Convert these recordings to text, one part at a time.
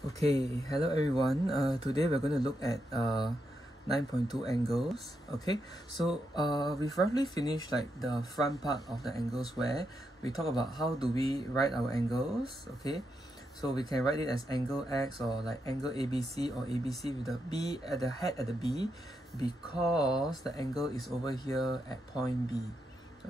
Okay, hello everyone. Uh, today we're going to look at uh, 9.2 angles. Okay, so uh, we've roughly finished like the front part of the angles where we talk about how do we write our angles. Okay, so we can write it as angle X or like angle ABC or ABC with the B at the head at the B because the angle is over here at point B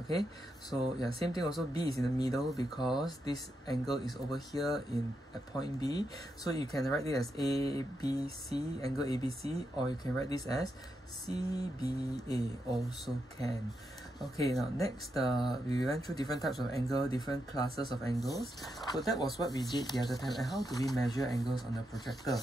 okay? So yeah same thing also b is in the middle because this angle is over here in at point b. So you can write it as abc angle abc or you can write this as cba also can okay now next uh, we went through different types of angle different classes of angles so that was what we did the other time and how do we measure angles on the projector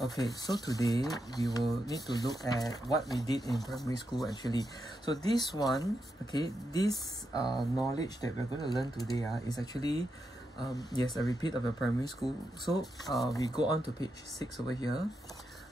Okay, so today we will need to look at what we did in primary school actually. So this one, okay, this uh, knowledge that we're going to learn today uh, is actually, um, yes, a repeat of the primary school. So uh, we go on to page 6 over here.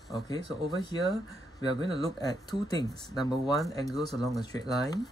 Okay, so over here, we are going to look at two things. Number one, angles along a straight line.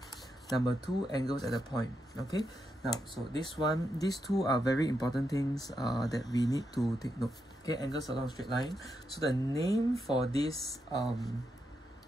Number two, angles at a point. Okay, now, so this one, these two are very important things uh, that we need to take note okay? Angles along straight line. So the name for this um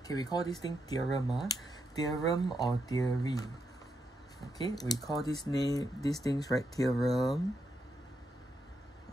okay we call this thing theorem uh, theorem or theory okay? We call this name these things right theorem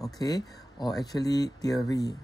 okay? Or actually theory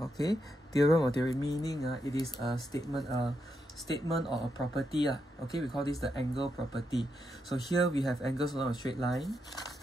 okay? Theorem or theory meaning uh, it is a statement uh, statement or a property uh, okay we call this the angle property. So here we have angles along a straight line.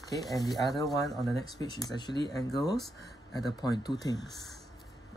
Okay and the other one on the next page is actually angles at the point two things.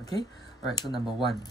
Okay all right so number one.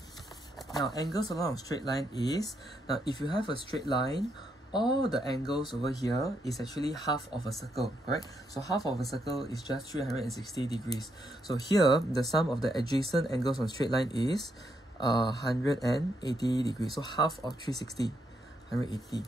Now angles along a straight line is now if you have a straight line all the angles over here is actually half of a circle correct? So half of a circle is just 360 degrees. So here the sum of the adjacent angles on straight line is uh 180 degrees. So half of 360 180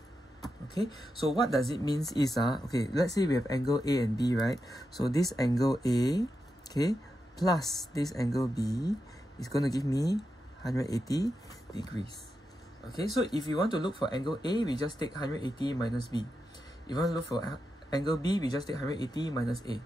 okay? So what does it means is uh okay let's say we have angle a and b right? So this angle a okay plus this angle b is going to give me 180 degrees. Okay? So if you want to look for angle a we just take 180 minus b. If you want to look for angle b we just take 180 minus a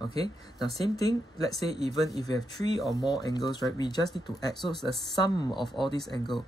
okay? Now same thing let's say even if we have three or more angles right we just need to add so it's the sum of all these angles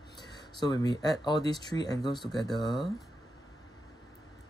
so when we add all these three angles together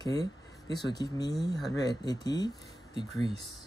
okay this will give me 180 degrees.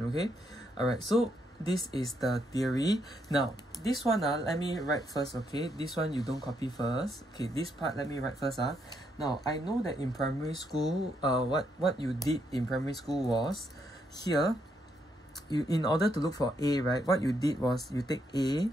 Okay? All right so this is the theory. Now this one uh, let me write first okay? This one you don't copy first. Okay this part let me write first uh. now I know that in primary school uh, what what you did in primary school was here you in order to look for A right what you did was you take A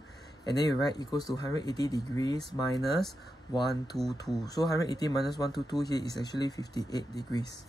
and then you write equals to 180 degrees minus 122 so 180 minus 122 here is actually 58 degrees.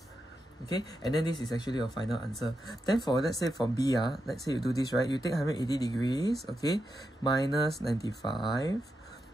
Okay? And then this is actually your final answer. Then for let's say for b uh, let's say you do this right you take 180 degrees okay minus 95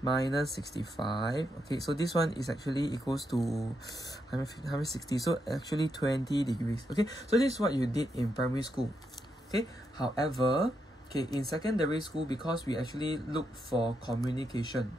minus 65 okay so this one is actually equals to 160 so actually 20 degrees. Okay so this is what you did in primary school. Okay however okay in secondary school because we actually look for communication.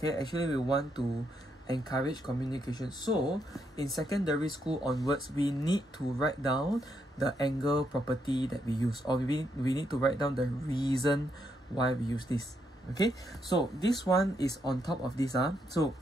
Okay actually we want to encourage communication. So in secondary school onwards we need to write down the angle property that we use or we, we need to write down the reason why we use this okay so this one is on top of this uh. so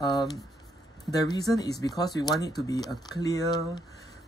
um the reason is because we want it to be a clear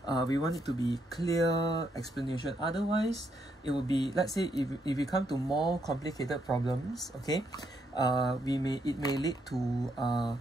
uh, we want it to be clear explanation. Otherwise it will be let's say if, if we come to more complicated problems okay uh, we may it may lead to uh,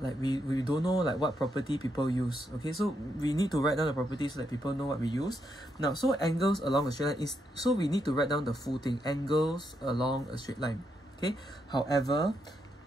like we, we don't know like what property people use. Okay so we need to write down the properties so that people know what we use. Now so angles along a straight line is so we need to write down the full thing. Angles along a straight line okay however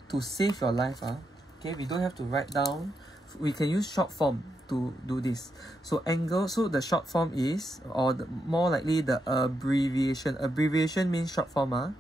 to save your life uh, okay we don't have to write down we can use short form to do this so angle so the short form is or the, more likely the abbreviation abbreviation means short form uh.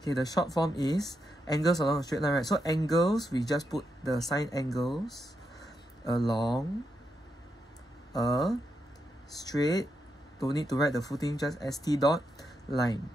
okay the short form is angles along a straight line, right? So angles, we just put the sign angles along a straight, don't need to write the full thing, just st dot line.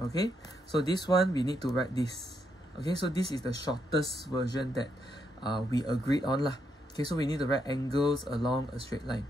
Okay, so this one, we need to write this. Okay, so this is the shortest version that uh, we agreed on lah. Okay, so we need to write angles along a straight line.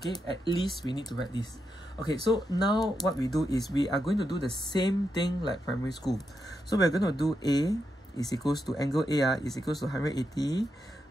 Okay, at least we need to write this. Okay, so now what we do is we are going to do the same thing like primary school. So we're going to do A is equals to angle A uh, is equals to 180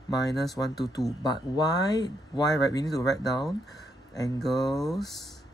minus 122. But why, why, right? We need to write down angles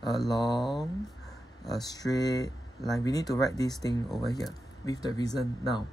along a straight line. We need to write this thing over here with the reason now.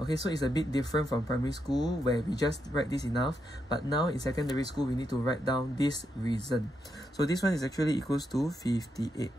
Okay, so it's a bit different from primary school where we just write this enough. But now in secondary school, we need to write down this reason. So this one is actually equals to 58.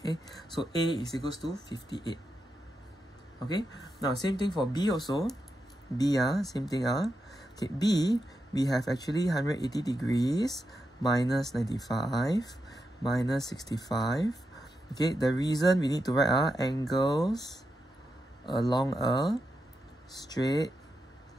Okay, so A is equals to 58. Okay, now same thing for B also. B, ah, same thing. Ah. Okay, B, we have actually 180 degrees minus 95 minus 65. Okay, the reason we need to write are angles along a straight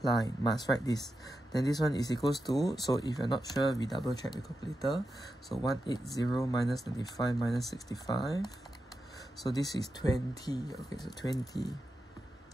line. Must write this. Then this one is equals to, so if you're not sure, we double check the calculator. So 180 minus 95 minus 65. So this is 20. Okay, so 20.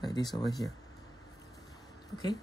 Like this over here. Okay.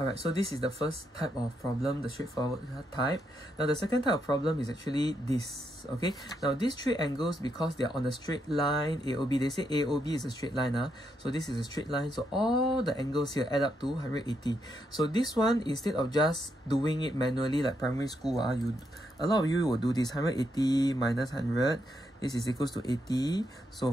Alright, so this is the first type of problem, the straightforward type. Now the second type of problem is actually this, okay? Now these three angles, because they are on a straight line, AOB, they say AOB is a straight line, uh, so this is a straight line, so all the angles here add up to 180. So this one, instead of just doing it manually like primary school, uh, you, a lot of you will do this, 180 minus 100, this is equals to 80, so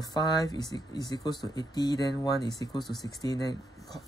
5 is, is equals to 80, then 1 is equals to 16, then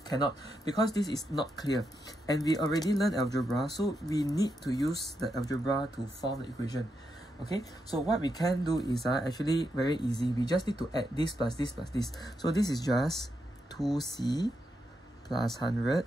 cannot because this is not clear. And we already learned algebra so we need to use the algebra to form the equation. Okay? So what we can do is uh, actually very easy. We just need to add this plus this plus this. So this is just 2c plus 100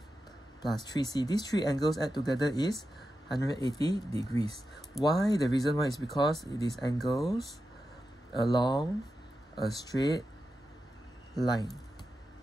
plus 3c these three angles add together is 180 degrees. Why? The reason why is because is angles along a straight line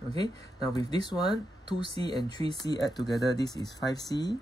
okay? Now with this one 2c and 3c add together this is 5c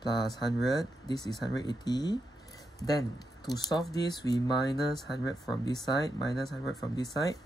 plus 100 this is 180 then to solve this we minus 100 from this side minus 100 from this side.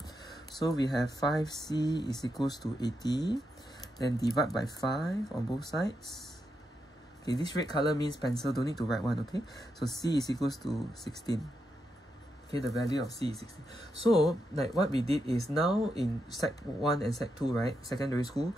So we have 5c is equals to 80 then divide by 5 on both sides. Okay this red color means pencil. Don't need to write one okay? So c is equals to 16 okay the value of c is 16 so like what we did is now in sec 1 and sec 2 right secondary school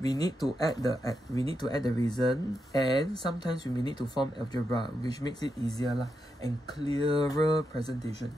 we need to add the we need to add the reason and sometimes we may need to form algebra which makes it easier lah and clearer presentation.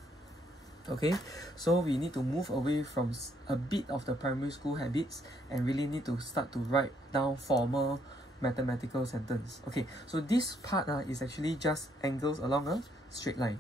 Okay? So we need to move away from a bit of the primary school habits and really need to start to write down formal mathematical sentence. Okay? So this part uh, is actually just angles along a straight line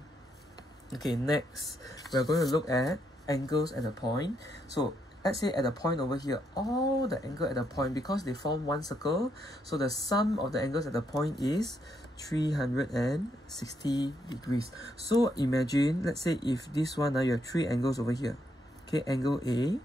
Okay, next, we're going to look at angles at a point. So let's say at a point over here, all the angle at the point, because they form one circle, so the sum of the angles at the point is 360 degrees. So imagine, let's say if this one, now uh, you have three angles over here. Okay, angle A,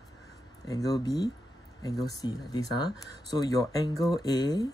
angle B, angle C, like this. Huh? So your angle A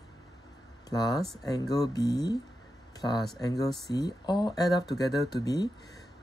plus angle B plus angle C all add up together to be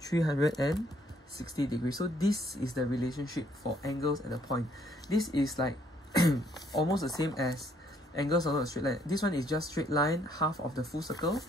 360 degrees. So this is the relationship for angles at a point. This is like almost the same as angles along a straight line. This one is just straight line, half of the full circle.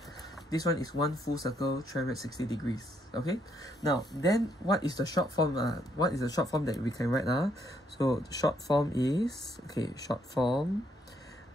This one is one full circle, 360 degrees. Okay. Now, then what is the short form? Uh, what is the short form that we can write? Uh? So short form is, okay, short form.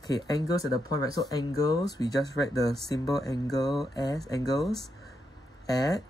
Okay, angles at the point, right? So angles, we just write the symbol angle as angles at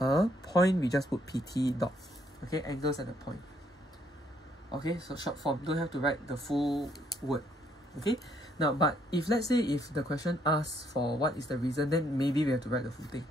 a point we just put pt dot. Okay angles at the point. Okay so short form. Don't have to write the full word. Okay? Now but if let's say if the question asks for what is the reason then maybe we have to write the full thing.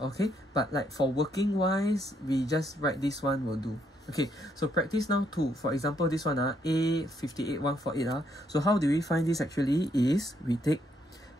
Okay? But like for working wise we just write this one will do. Okay so practice now too. for example this one uh, a 58148 uh, so how do we find this actually is we take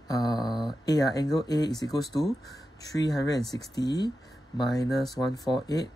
uh, a uh, angle a is equals to 360 minus 148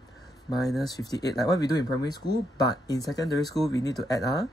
minus 58 like what we do in primary school but in secondary school we need to add our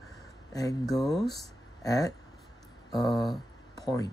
angles at a point.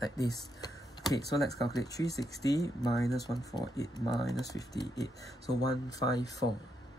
Like this. Okay so let's calculate 360 minus 148 minus 58 so 154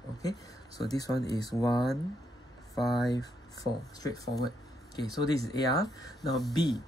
okay so this one is 154 straightforward. Okay so this is AR now B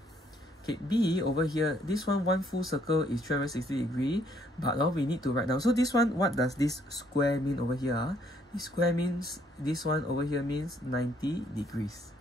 Okay, B over here, this one, one full circle is 360 degree, but now we need to write down. So this one, what does this square mean over here? Ah? This square means, this one over here means 90 degrees.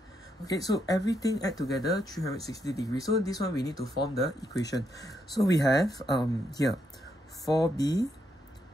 Okay, so everything add together 360 degrees. So this one we need to form the equation. So we have um here 4b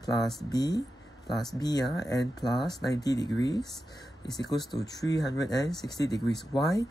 plus b plus b uh, and plus 90 degrees is equals to 360 degrees. Why?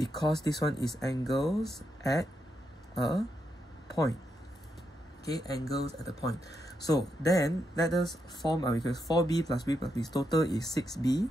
Because this one is angles at a point. Okay, angles at a point. So then let us form our equation. 4b plus b plus b total is 6b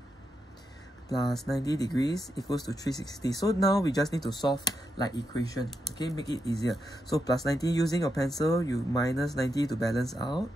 plus 90 degrees equals to 360. So now we just need to solve like equation. Okay, make it easier. So plus 90 using your pencil, you minus 90 to balance out.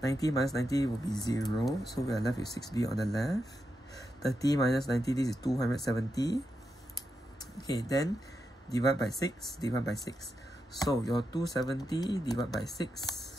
90 minus 90 will be 0. So we are left with 6b on the left. 30 minus 90, this is 270. Okay, then divide by 6, divide by 6. So your 270 divided by 6,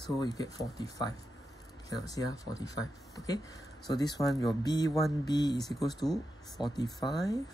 so you get 45. You cannot see, ah, 45. Okay, so this one, your B1B is equals to 45,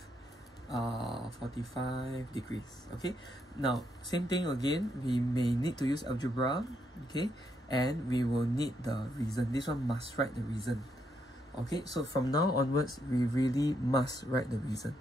uh, 45 degrees. Okay, now same thing again, we may need to use algebra. Okay, and we will need the reason. This one must write the reason. Okay, so from now onwards, we really must write the reason.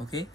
Okay,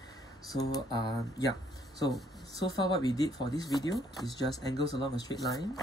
so um, yeah, so so far what we did for this video is just angles along a straight line,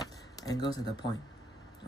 angles at the point.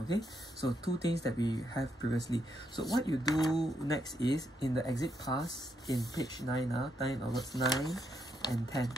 Okay, so two things that we have previously. So what you do next is in the exit pass in page 9, uh, 9 onwards 9 and 10.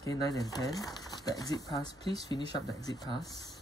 Okay, 9 and 10. The exit pass, please finish up the exit pass.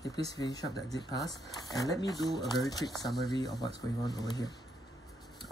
Okay, please finish up the exit pass and let me do a very quick summary of what's going on over here.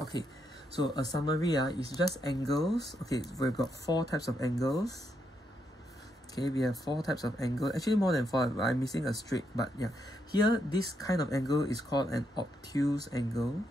Okay, so a summary uh, is just angles. Okay, we've got four types of angles. Okay, we have four types of angle. Actually, more than four. I'm missing a straight, but yeah. Here, this kind of angle is called an obtuse angle.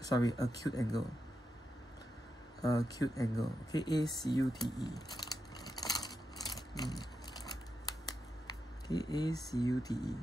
Sorry, acute angle. Acute angle. Okay, A-C-U-T-E. Hmm. Okay, A-C-U-T-E.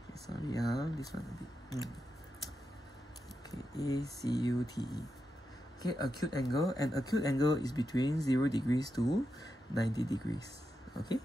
Okay, sorry, ah, this one a bit. Mm. A-C-U-T-E. Okay, acute angle, and acute angle is between 0 degrees to 90 degrees. Okay,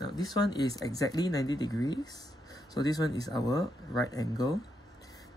now this one is exactly 90 degrees. So this one is our right angle.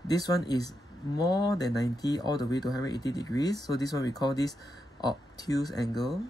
This one is more than 90 all the way to 180 degrees. So this one we call this obtuse angle.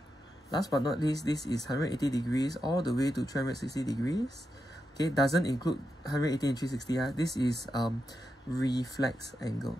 Last but not least, this is 180 degrees all the way to 360 degrees. Okay, doesn't include 180 and 360. Uh. This is um, reflex angle.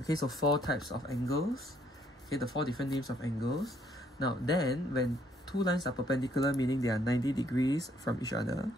Okay, so four types of angles. Okay, the four different names of angles. Now, then, when two lines are perpendicular, meaning they are 90 degrees from each other.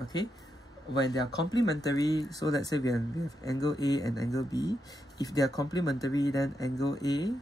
Okay, when they are complementary, so let's say we have, we have angle A and angle B. If they are complementary, then angle A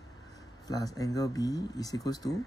plus angle B is equals to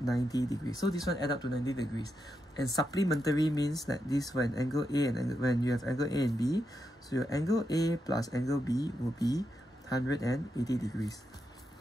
90 degrees. So this one add up to 90 degrees. And supplementary means that this when angle A and angle, when you have angle A and B, so your angle A plus angle B will be 180 degrees.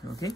Okay?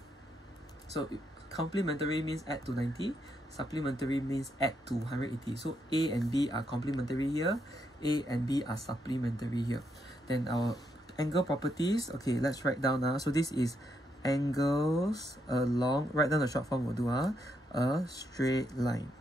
So complementary means add to 90. Supplementary means add to 180. So A and B are complementary here. A and B are supplementary here. Then our angle properties. Okay, let's write down now. So this is angles along, write down the short form we'll do uh, a straight line.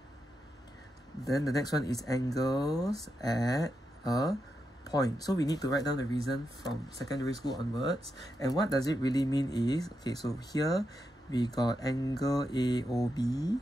Then the next one is angles at a point. So we need to write down the reason from secondary school onwards. And what does it really mean is, okay, so here we got angle AOB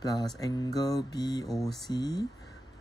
plus angle BOC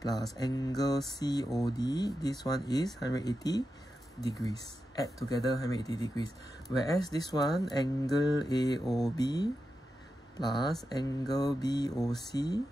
plus angle COD. This one is 180 degrees. Add together 180 degrees. Whereas this one, angle AOB plus angle BOC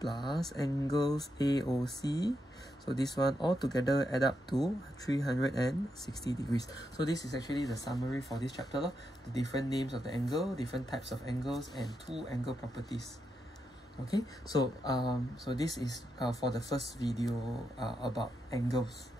plus angles AOC. So this one all together add up to 360 degrees. So this is actually the summary for this chapter. The different names of the angle, different types of angles, and two angle properties. Okay, so um, so this is uh, for the first video uh, about angles.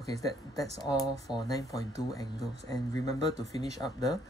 Okay, that that's all for 9.2 angles. And remember to finish up the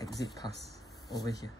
exit pass over here.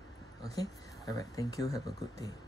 Okay, alright, thank you, have a good day.